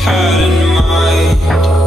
had in mind.